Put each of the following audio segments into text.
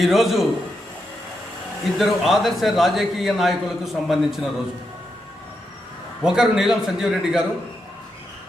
ఈరోజు ఇద్దరు ఆదర్శ రాజకీయ నాయకులకు సంబంధించిన రోజు. ఒకరు నీలం సంజీవ్ రెడ్డి గారు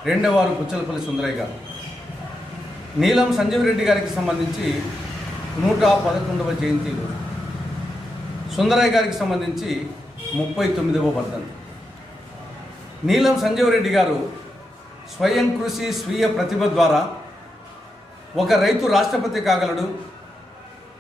రెండవారు పుచ్చలపల్లి సుందరయ్య గారు. నీలం సంజీవ్ రెడ్డి గారికి సంబంధించి నూట పదకొండవ జయంతి రోజు. సుందరయ్య గారికి సంబంధించి ముప్పై తొమ్మిదవ వర్ధంతి. నీలం సంజీవ్ రెడ్డి గారు స్వయం కృషి స్వీయ ప్రతిభ ద్వారా ఒక రైతు రాష్ట్రపతి కాగలడు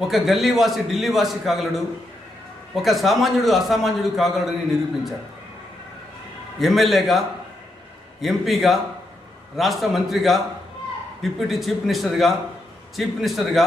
ఒక గల్లీవాసి ఢిల్లీవాసి కాగలడు ఒక సామాన్యుడు అసామాన్యుడు కాగలడని నిరూపించాడు ఎమ్మెల్యేగా ఎంపీగా రాష్ట్ర మంత్రిగా డిప్యూటీ చీఫ్ మినిస్టర్గా చీఫ్ మినిస్టర్గా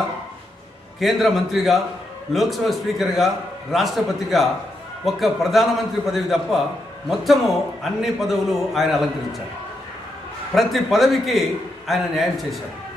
కేంద్ర మంత్రిగా లోక్సభ స్పీకర్గా రాష్ట్రపతిగా ఒక్క ప్రధానమంత్రి పదవి తప్ప మొత్తము అన్ని పదవులు ఆయన అలంకరించారు. ప్రతి పదవికి ఆయన న్యాయం చేశారు.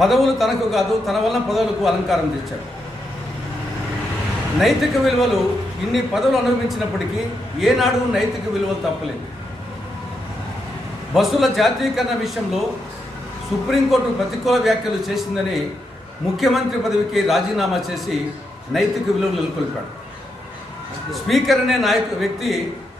పదవులు తనకు కాదు తన వల్ల పదవులకు అలంకారం తెచ్చాడు. నైతిక విలువలు ఇన్ని పదవులు అనుభవించినప్పటికీ ఏనాడు నైతిక విలువలు తప్పలేదు. బస్సుల జాతీయకరణ విషయంలో సుప్రీంకోర్టు ప్రతికూల వ్యాఖ్యలు చేసిందని ముఖ్యమంత్రి పదవికి రాజీనామా చేసి నైతిక విలువలు నెలకొల్పాడు. స్పీకర్ అనే నాయకు వ్యక్తి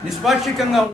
నిష్పాక్షికంగా